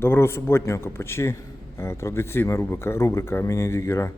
Доброго суботнього копачі. Е, Традиційна рубрика, рубрика міні-дігера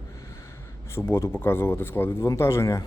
в суботу показувати склад відвантаження.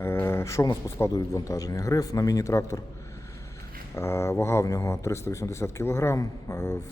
Е, Що в нас по складу відвантаження? Гриф на міні-трактор. Е, Вага в нього 380 кг,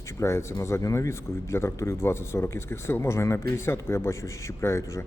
вчіпляється на задню навіску для тракторів 20-40 кінських сил. Можна і на 50, я бачу, що чіпляють вже.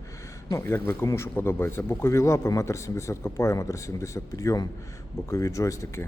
Ну, якби кому що подобається. Бокові лапи, 1,70 м копає, 1,70 м підйом, бокові джойстики.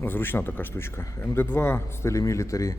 Ну, зручна така штучка. МД2 в стилі мілітарі.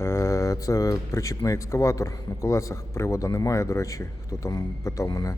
Е, Це причіпний екскаватор на колесах, привода немає, до речі, хто там питав мене.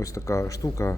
Ось така штука.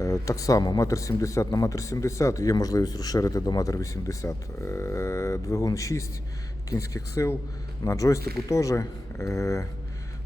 Е, Так само, 1,70 на 1,70 є можливість розширити до 1,80 м. Двигун 6 кінських сил. На джойстику теж. Е,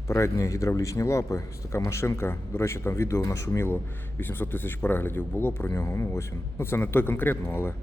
Передні гідравлічні лапи. Ось така машинка. До речі, там відео нашуміло 800 тисяч переглядів було про нього. Ну, ось він. Ну, це не той конкретно, але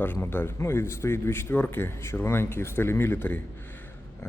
та ж модель. Ну і стоїть дві четверки, червоненькі в стилі мілітарі.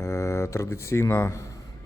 Е, традиційна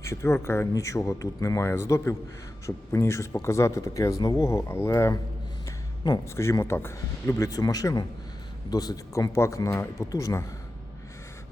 четверка, нічого тут немає з допів, щоб по ній щось показати таке з нового, але, ну, скажімо так, люблять цю машину, досить компактна і потужна,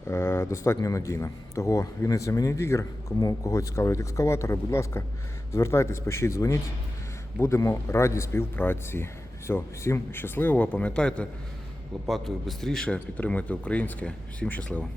е, достатньо надійна. Того Вінниця Міні-Дігер, кому кого цікавлять екскаватори, будь ласка, звертайтесь, пишіть, дзвоніть. Будемо раді співпраці. Все, всім щасливо, пам'ятайте, лопатою швидше, підтримуйте українське. Всім щасливо.